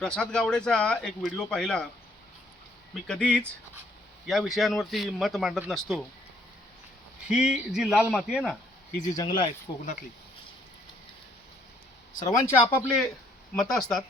प्रसाद गावडेचा एक व्हिडिओ पाहिला. मी कधीच या विषयांवरती मत मांडत नसतो. ही जी लाल माती आहे ना ही जी जंगलं आहेत कोकणातली सर्वांचे आपापले मतं असतात.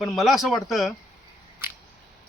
पण मला असं वाटतं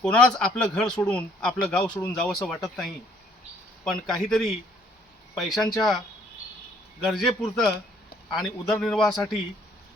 कोणालाच आपलं घर सोडून आपलं गाव सोडून जावंसं वाटत नाही. पण काहीतरी पैशांच्या गरजेपुरतं आणि उदरनिर्वाहासाठी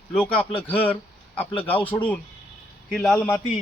लोक आपलं घर आपलं गाव सोडून ही लाल माती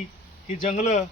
ही जंगलं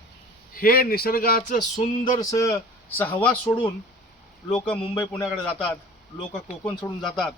हे निसर्गाचं सुंदरसं सहवास सोडून लोक मुंबई पुण्याकडे जातात लोक कोकण सोडून जातात.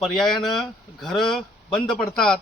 पर्यायानं घरं बंद पडतात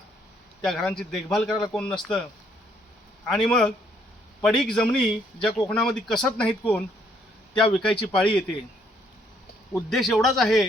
त्या घरांची देखभाल करायला कोण नसतं. आणि मग पडीक जमिनी ज्या कोकणामध्ये कसत नाहीत कोण त्या विकायची पाळी येते. उद्देश एवढाच आहे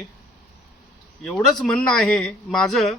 एवढंच म्हणणं आहे माझं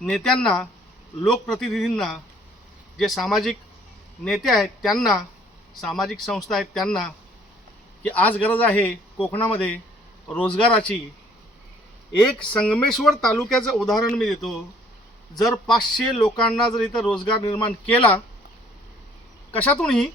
नेत्यांना लोकप्रतिनिधींना जे सामाजिक नेते आहेत त्यांना सामाजिक संस्था आहेत त्यांना की आज गरज आहे कोकणामध्ये रोजगाराची. एक संगमेश्वर तालुक्याचं उदाहरण मी देतो. जर पाचशे लोकांना जर इथं रोजगार निर्माण केला कशातूनही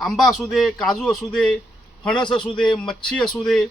आंबा असू दे काजू असू दे फणस असू दे मच्छी असू दे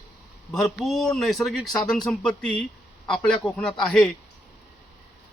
भरपूर नैसर्गिक साधनसंपत्ती आपल्या कोकणात आहे.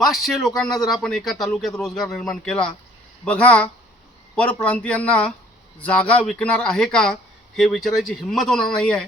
पाचशे लोकांना जर आपण एका तालुक्यात रोजगार निर्माण केला बघा परप्रांतीयांना जागा विकणार आहे का हे विचारायची हिंमत होणार नाही आहे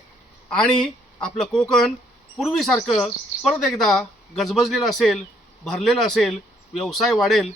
आणि आपलं कोकण पूर्वीसारखं परत एकदा गजबजलेलं असेल भरलेलं असेल व्यवसाय वाढेल.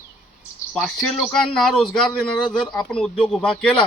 पाचशे लोकांना रोजगार देणारा जर आपण उद्योग उभा केला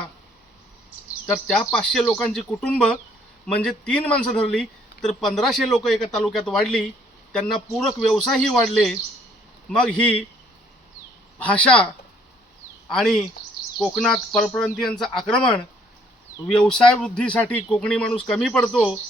तर त्या पाचशे लोकांची कुटुंब म्हणजे तीन माणसं धरली तर पंधराशे लोकं एका तालुक्यात वाढली त्यांना पूरक व्यवसायही वाढले. मग ही भाषा आणि कोकणात परप्रांतीयांचं आक्रमण व्यवसाय वृद्धीसाठी कोकणी माणूस कमी पडतो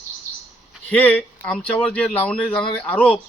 हे आमच्यावर जे लावले जाणारे आरोप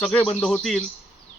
सगळे बंद होतील.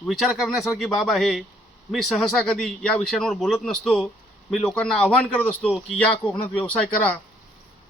विचार करण्यासारखी बाब आहे. मी सहसा कधी या विषयांवर बोलत नसतो. मी लोकांना आव्हान करत असतो की या कोकणात व्यवसाय करा.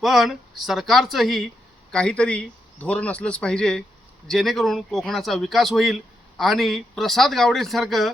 पण सरकारचंही काहीतरी धोरण असलंच पाहिजे. जेणेकरून कोकणाचा विकास होईल आणि प्रसाद गावडेसारखं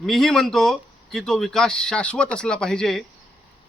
मीही म्हणतो की तो विकास शाश्वत असला पाहिजे.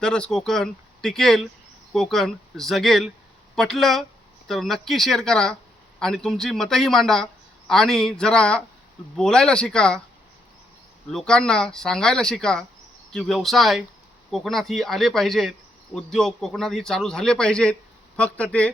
तरच कोकण टिकेल कोकण जगेल. पटलं तर नक्की शेअर करा आणि तुमची मतंही मांडा आणि जरा बोलायला शिका. लोकांना सांगायला शिका की व्यवसाय कोकणातही आले पाहिजेत उद्योग कोकणातही चालू झाले पाहिजेत. फक्त ते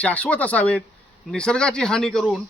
शाश्वत असावेत. निसर्गाची हानी करून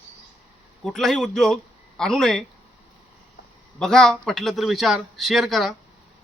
कुठलाही उद्योग आणू नये. बघा पटलं तर विचार शेअर करा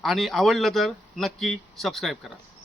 आणि आवडलं तर नक्की सबस्क्राईब करा.